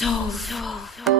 So.